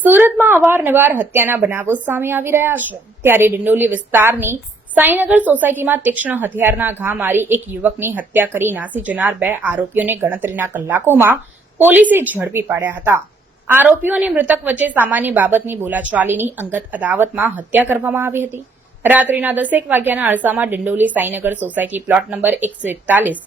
સુરતમાં અવારનવાર હત્યાના બનાવો સામે આવી રહ્યા છે. ત્યારે ડિંડોલી વિસ્તારની સાઈનગર સોસાયટીમાં તીક્ષ્ણ હથિયારના ઘા મારી એક યુવકની હત્યા કરી નાસી જનાર બે આરોપીઓને ગણતરીના કલાકોમાં પોલીસે ઝડપી પાડ્યા હતા. આરોપીઓ અને મૃતક વચ્ચે સામાન્ય બાબતની બોલાચાલીની અંગત અદાવતમાં હત્યા કરવામાં આવી હતી. રાત્રિના દસેક વાગ્યાના અરસામાં Dindoli Sainagar society plot number એકસો એકતાલીસ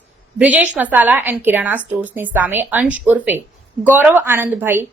બ્રિજેશ મસાલા એન્ડ કિરાણા સ્ટોર્સની સામે અંશ ઉર્ફે ગૌરવ આનંદભાઈ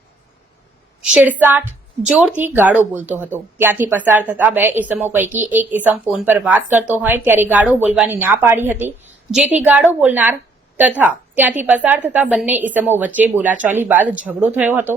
શિરસાઠ જોરથી ગાળો બોલતો હતો. ત્યાંથી પસાર થતા બે ઇસમો પૈકી એક ઇસમ ફોન પર વાત કરતો હોય ત્યારે ગાળો બોલવાની ના પાડી હતી. જેથી ગાળો બોલનાર તથા ત્યાંથી પસાર થતા બંને ઇસમો વચ્ચે બોલાચાલી બાદ ઝઘડો થયો હતો.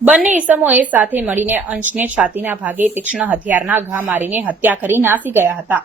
બંને ઇસમોએ સાથે મળીને અંશને છાતીના ભાગે તીક્ષ્ણ હથિયારના ઘા મારીને હત્યા કરી નાસી ગયા હતા.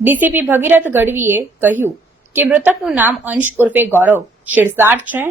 ડીસીપી ભગીરથ ગઢવીએ કહ્યું કે મૃતકનું નામ અંશ ઉર્ફે ગૌરવ શિરસાટ છે,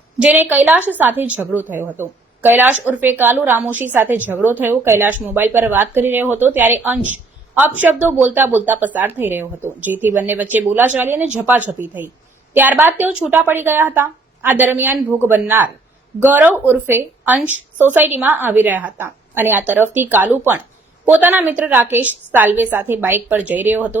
જેને કૈલાશ સાથે ઝઘડો થયો હતો. કૈલાશ ઉર્ફે કાલુ રામોશી સાથે ઝઘડો થયો. કૈલાશ મોબાઈલ પર વાત કરી રહ્યો હતો, ત્યારે અંશ અપશબ્દો બોલતા બોલતા પસાર થઈ રહ્યો હતો, જેથી બંને વચ્ચે બોલાચાલી અને ઝપાઝપી થઈ. ત્યારબાદ તેઓ છૂટા પડી ગયા હતા. આ દરમિયાન ભોગ બનનાર ગૌરવ ઉર્ફે અંશ સોસાયટીમાં આવી રહ્યા હતા અને આ તરફથી કાલુ પણ પોતાના મિત્ર રાકેશ સાલ્વે સાથે બાઇક પર જઈ રહ્યો હતો,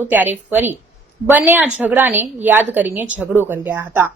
ત્યારે ફરી બંને આ ઝઘડાને યાદ કરીને ઝઘડો કરી રહ્યા હતા.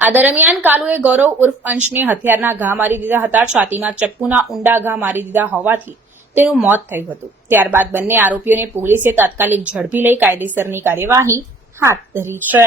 આ દરમિયાન કાલુએ ગૌરવ ઉર્ફ અંશને હથિયારના ઘા મારી દીધા હતા, છાતીમાં ચપ્પુના ઊંડા ઘા મારી દીધા હોવાથી તેનું મોત થયું હતું. ત્યારબાદ બંને આરોપીઓને પોલીસે તાત્કાલિક ઝડપી લઈ કાયદેસરની કાર્યવાહી હાથ ધરી છે.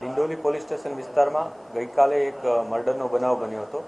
ડિંડોલી પોલીસ સ્ટેશન વિસ્તારમાં ગઈકાલે એક મર્ડરનો બનાવ બન્યો હતો.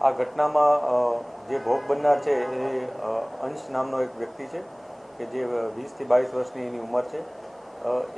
આ ઘટનામાં જે ભોગ બનનાર છે એ અંશ નામનો એક વ્યક્તિ છે, કે જે વીસથી બાવીસ વર્ષની એની ઉંમર છે.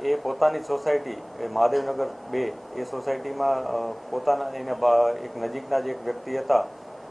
એ પોતાની સોસાયટી, એ મહાદેવનગર બે, એ સોસાયટીમાં પોતાના એના એક નજીકના જ એક વ્યક્તિ હતા,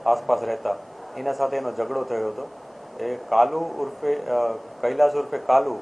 આસપાસ રહેતા. એના સાથે એનો ઝઘડો થયો હતો. એ કાલુ ઉર્ફે કૈલાસ ઉર્ફે કાલુ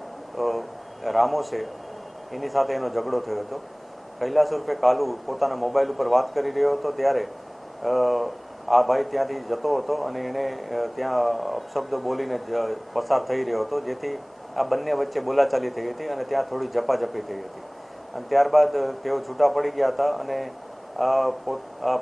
રામો છે, એની સાથે એનો ઝઘડો થયો હતો. કૈલાસ ઉર્ફે કાલુ પોતાના મોબાઈલ ઉપર વાત કરી રહ્યો હતો ત્યારે આ ભાઈ ત્યાંથી જતો હતો અને એણે ત્યાં અપશબ્દો બોલીને પસાર થઈ રહ્યો હતો, જેથી આ બંને વચ્ચે બોલાચાલી થઈ હતી અને ત્યાં થોડી ઝપાઝપી થઈ હતી. અને ત્યારબાદ તેઓ છૂટા પડી ગયા હતા અને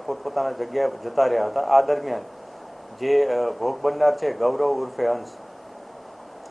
પોતપોતાના જગ્યાએ જતા રહ્યા હતા. આ દરમિયાન જે ભોગ બનનાર છે ગૌરવ ઉર્ફે અંશ,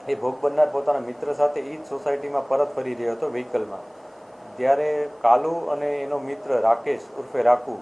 એ ભોગ બનનાર પોતાના મિત્ર સાથે એ જ સોસાયટીમાં પરત ફરી રહ્યો હતો વ્હીકલમાં. ત્યારે કાલુ અને એનો મિત્ર રાકેશ ઉર્ફે રાખુ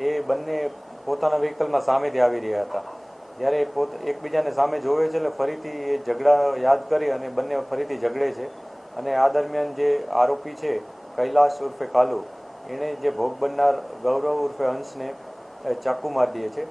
એ બંને પોતાના વ્હીકલમાં સામેથી આવી રહ્યા હતા. જ્યારે પોત, એકબીજાને સામે જોવે છે એટલે ફરીથી એ ઝઘડા યાદ કરી અને બંને ફરીથી ઝઘડે છે. અને આ દરમિયાન જે આરોપી છે કૈલાશ ઉર્ફે કાલુ, એણે જે ભોગ બનનાર ગૌરવ ઉર્ફે હંસને ચાકુ મારી દે છે.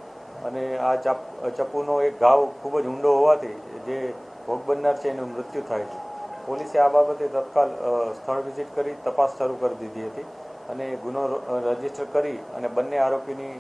અને આ ચાપ ચપ્પુનો એક ઘાવ ખૂબ જ ઊંડો હોવાથી જે ભોગ બનનાર છે એનું મૃત્યુ થાય છે. પોલીસે આ બાબતે તત્કાલ સ્થળ વિઝિટ કરી તપાસ શરૂ કરી દીધી હતી. અને ગુનો રજિસ્ટર કરી અને બંને આરોપીની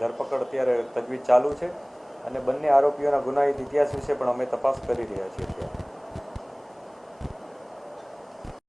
ધરપકડ અત્યારે તજવીજ ચાલુ છે. અને બંને આરોપીઓના ગુનાહિત ઇતિહાસ વિશે પણ અમે તપાસ કરી રહ્યા છીએ અત્યારે.